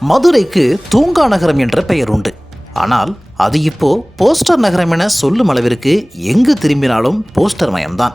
மதுரைக்கு தூங்கா நகரம் என்ற பெயர் உண்டு. ஆனால் அது இப்போ போஸ்டர் நகரம் என சொல்லும் அளவிற்கு எங்கு திரும்பினாலும் போஸ்டர் மயம்தான்.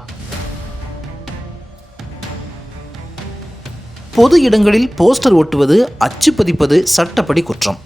பொது இடங்களில் போஸ்டர் ஒட்டுவது அச்சு பதிப்பது சட்டப்படி குற்றம்.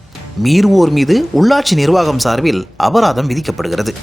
மீறுவோர் மீது உள்ளாட்சி நிர்வாகம் சார்பில் அபராதம் விதிக்கப்படுகிறது.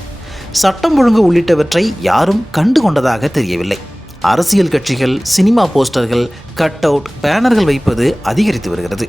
சட்டம் ஒழுங்கு உள்ளிட்டவற்றை யாரும் கண்டு கொண்டதாக தெரியவில்லை. அரசியல் கட்சிகள் சினிமா போஸ்டர்கள் கட் அவுட் பேனர்கள் வைப்பது அதிகரித்து வருகிறது.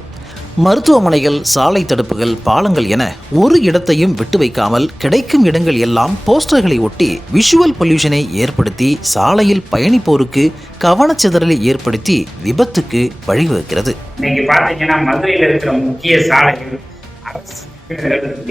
மருத்துவமனைகள் சாலை தடுப்புகள் பாலங்கள் என ஒரு இடத்தையும் விட்டு வைக்காமல் கிடைக்கும் இடங்கள் எல்லாம் போஸ்டர்களை ஒட்டி விஷுவல் பொல்யூஷனை ஏற்படுத்தி சாலையில் பயணிப்போருக்கு கவனச்சிதறலை ஏற்படுத்தி விபத்துக்கு வழிவகுக்கிறது. இன்னைக்கு பாத்தீங்கன்னா மதுரையில் இருக்கிற முக்கிய சாலைகள்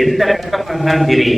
எந்த கட்டமா இருந்தாலும் சரி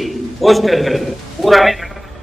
போஸ்டர்கள் பூராமே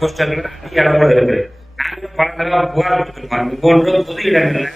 போஸ்டர்கள் அதிக அளவுல இருக்கு. நாங்களும் பல தடவை புகார் கொடுத்துருக்கோம். இது போன்ற பொது இடங்கள்ல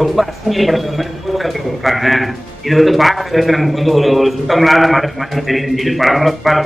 ரொம்ப அசிங்கப்படுத்துற மாதிரி போஸ்டர்கள் கொடுக்குறாங்க. இது வந்து பார்க்கறதுக்கு நமக்கு வந்து ஒரு ஒரு சுத்தமில்லாத மதம் மாதிரி தெரியுதுன்னு சொல்லி பல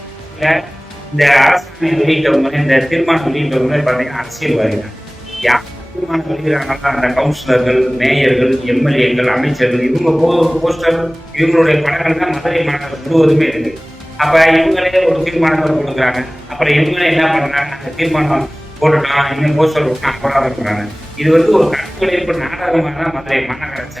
இந்த அரசாணை வெளியிட்டவங்க இந்த தீர்மானம் வெளியிட்டவங்க பாத்தீங்கன்னா அரசியல்வாதிகள். யார் தீர்மானம் வெளியிடறாங்களா அந்த கவுன்சிலர்கள் மேயர்கள் எம்எல்ஏக்கள் அமைச்சர்கள் இவங்க போ- போஸ்டர் இவங்களுடைய படங்கள் தான் மதுரை மாநகரம் முழுவதுமே இருக்கு. அப்ப இவங்களே ஒரு தீர்மானத்தை கொடுக்குறாங்க அப்புறம் இவங்களே என்ன பண்றாங்க? அந்த தீர்மானம் போட்டுட்டான் இன்னும் போஸ்டர் விட்டோம் அபராதம் பண்றாங்க இது வந்து ஒரு நாடகமாக மதுரை மாநகராட்சி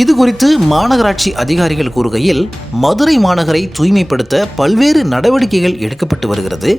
இது குறித்து மாநகராட்சி அதிகாரிகள் கூறுகையில் மதுரை மாநகரை தூய்மைப்படுத்த பல்வேறு நடவடிக்கைகள் எடுக்கப்பட்டு வருகிறது.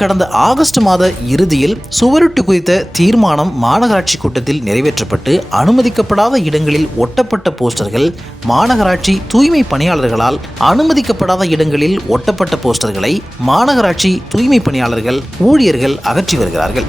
கடந்த ஆகஸ்ட் மாத இறுதியில் சுவரொட்டி குறித்த தீர்மானம் மாநகராட்சி கூட்டத்தில் நிறைவேற்றப்பட்டு அனுமதிக்கப்படாத இடங்களில் ஒட்டப்பட்ட போஸ்டர்கள் மாநகராட்சி தூய்மை பணியாளர்களால் அனுமதிக்கப்படாத இடங்களில் ஒட்டப்பட்ட போஸ்டர்களை மாநகராட்சி தூய்மை பணியாளர்கள் ஊழியர்கள் அகற்றி வருகிறார்கள்.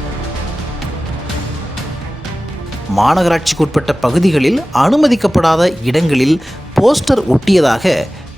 மாநகராட்சிக்குட்பட்ட பகுதிகளில் அனுமதிக்கப்படாத இடங்களில் போஸ்டர் ஒட்டியதாக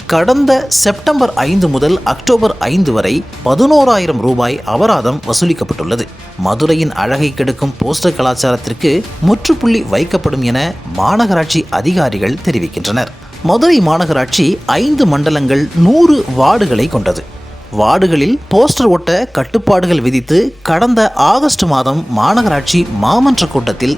கடந்த செப்டம்பர் ஐந்து முதல் அக்டோபர் ஐந்து வரை பதினோராயிரம் ரூபாய் அபராதம் வசூலிக்கப்பட்டுள்ளது. மதுரையின் அழகை கெடுக்கும் போஸ்டர் கலாச்சாரத்திற்கு முற்றுப்புள்ளி வைக்கப்படும் என மாநகராட்சி அதிகாரிகள் தெரிவிக்கின்றனர். மதுரை மாநகராட்சி ஐந்து மண்டலங்கள் நூறு வார்டுகளை கொண்டது. வார்டுகளில் போஸ்டர் ஒட்ட கட்டுப்பாடுகள் விதித்து கடந்த ஆகஸ்ட் மாதம் மாநகராட்சி மாமன்ற கூட்டத்தில்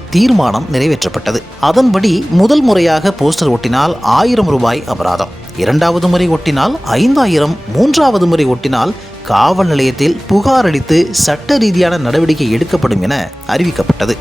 தீர்மானம் நிறைவேற்றப்பட்டது. அதன்படி முதல் முறையாக போஸ்டர் ஒட்டினால் ஆயிரம் ரூபாய் அபராதம். இரண்டாவது முறை ஒட்டினால் ஐந்தாயிரம் மூன்றாவது முறை ஒட்டினால் காவல் நிலையத்தில் புகார் அளித்து சட்ட ரீதியான நடவடிக்கை எடுக்கப்படும் என அறிவிக்கப்பட்டது.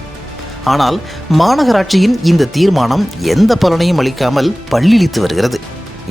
ஆனால் மாநகராட்சியின் இந்த தீர்மானம் எந்த பலனையும் அளிக்காமல் பள்ளிழித்து வருகிறது.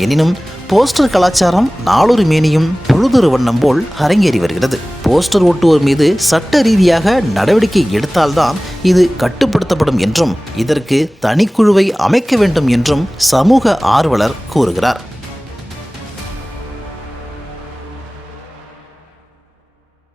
எனினும் போஸ்டர் கலாச்சாரம் நாளொரு மேனியும் பொழுதொரு வண்ணம் போல் அரங்கேறி வருகிறது. போஸ்டர் ஒட்டுவோர் மீது சட்ட ரீதியாக நடவடிக்கை எடுத்தால்தான் இது கட்டுப்படுத்தப்படும் என்றும் இதற்கு தனிக்குழுவை அமைக்க வேண்டும் என்றும் சமூக ஆர்வலர் கூறுகிறார்.